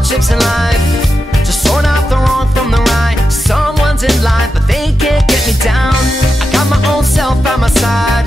hardships in life. Just sort out the wrong from the right. Someone's in line, but they can't get me down. I got my own self by my side.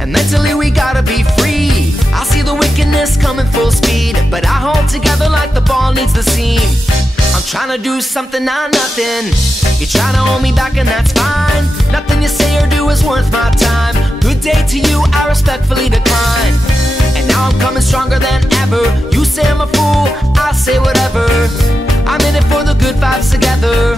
And mentally we gotta be free. I see the wickedness coming full speed. But I hold together like the ball needs the seam. I'm trying to do something, not nothing. You're trying to hold me back, and that's fine. Nothing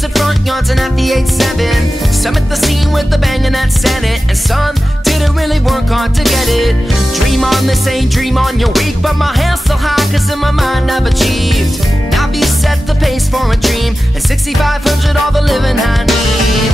Backyards and front yards and at the 8-7. Some at the scene with the bang and that Senate. And some didn't really work hard to get it. Dream on this ain't dream on your week. But my hands still high cause in my mind I've achieved. Now these set the pace for a dream. And 6,500 all the living I need.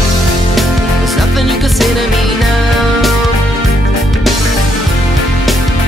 There's nothing you can say to me now.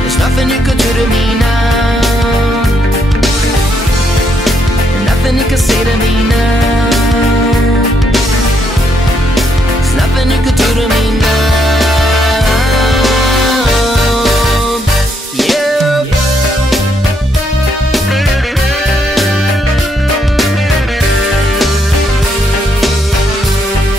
There's nothing you could do to me now. Nothing you can say to me now.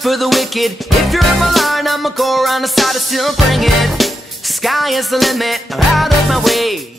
For the wicked. If you're in my line, I'ma go around the side and still bring it. Sky is the limit, I'm out of my way.